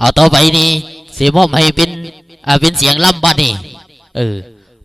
เอาต่อไปนี่สิมอมให้เป็นอ่าเป็นเสียงล่ำบ้านนี่เออ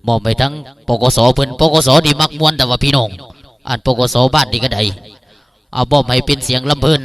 มอมไปทั้งปกสเพิ่นปกสดีมักมวนแต่ว่าพี่น้องอ่านปกสบ้านนี่ก็ได้เอามอมให้เป็นเสียงลำเพิ่น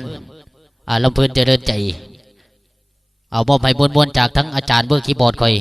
อ่าลำเพิ่นเจริญใจ เอามอมให้มวนๆจากทั้งอาจารย์เบอร์คีย์บอร์ดคอย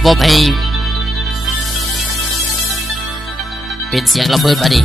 อามอบให้เป็นเสียงลำเพิ่นมาดิ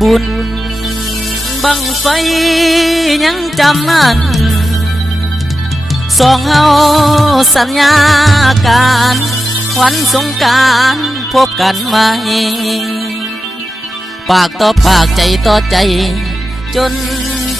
บุญบังไฟยังจำมัน สองเฮาสัญญาการ วันสงการพบกันไหม ปากต่อปากใจต่อใจ จน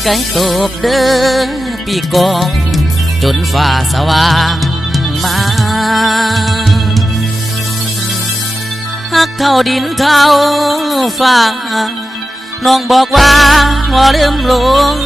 ไกลตบเด้อปีกอง จนฟ้าสว่างมาหักเท่าดินเท่าฟ้าน้องบอกว่าว่าลืมหลง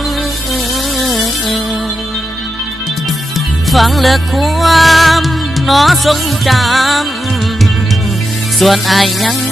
ฟังเลือกความนอทรงจำส่วนอายยัง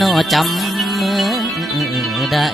นอจำได้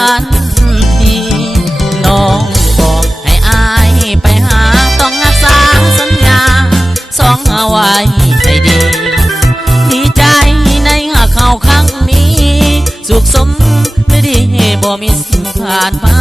ทันทีน้องบอกให้อายไปหาต้องรักษาสัญญาสองเอาไว้ให้ดี ดีใจในหากเขาครั้งนี้ สุขสมหรือดีบ่มีสิ่งผ่านมา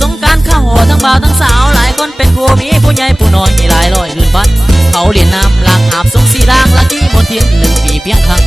สงการข้าหัวทั้งบ่าวทั้งสาวหลายคนเป็นผู้มีผู้ใหญ่ผู้น้อยมีหลายร้อยลื่นบันเขาเรียนน้ำลางอาบสงสีล้างละที่บนเทียนหนึ่งปีเพียงครั้ง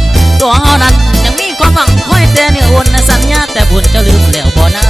แต่บุญจะลืมแล้วบ่นา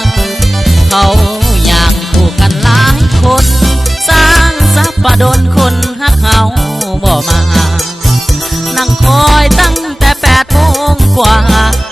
งเขาอย่างคู่กันหลายคน สร้างซับประดนคนฮักเฮาบ่มา นั่งคอยตั้งแต่แปดโมงกว่า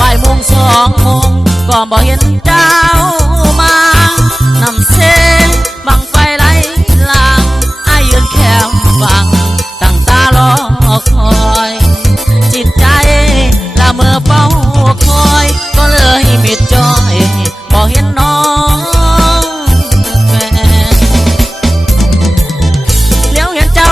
บ่ายโมงสองโมงก็บ่เห็น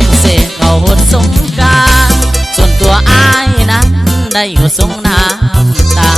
ำเสกเขาหดสงการส่วนตัวอายนั้นได้หดสงน้ำตา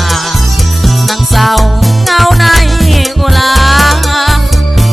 นังเศร้าเงาในอุลา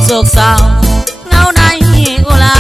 โศกเศร้าเงาในอุลา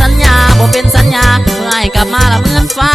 สัญญาบ่เป็นสัญญาเมื่อไอ้กลับมาละเหมือนฟ้า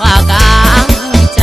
ฟ้ากลางใจ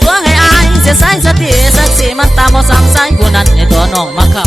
เพื่อให้อายเสียสายสติสักสีมันตามบ่ซ้ำสายกูนั้นในตัวน้องมาเขา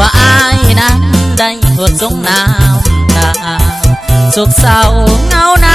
ตัวอายนั้นได้หดสงน้ำตาสุขเศร้าเงาใน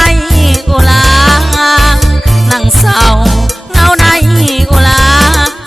อุลานั่งเศร้าเงาในอุลา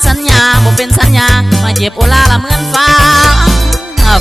สัญญาบ่เป็นสัญญา มาเหยียบอุลาละเหมือนฟ้า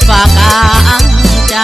ฝากกางใจ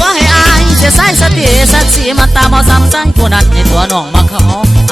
ว่าให้อายเสียสายสติมาตามเอาซ้ำซ้ายผู้นั้นในตัวน้องมาเขา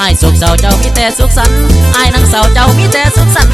อายสุขเศร้าเจ้ามีแต่สุขสันต์อายนังเศร้าเจ้ามีแต่สุขสันต์